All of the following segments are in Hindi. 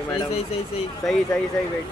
सही सही मैडम। सही सही सही। सही सही सही वेट।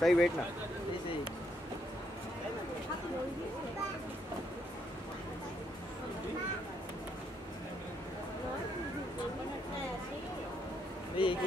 सही वेट ना। सही सही। भाई एक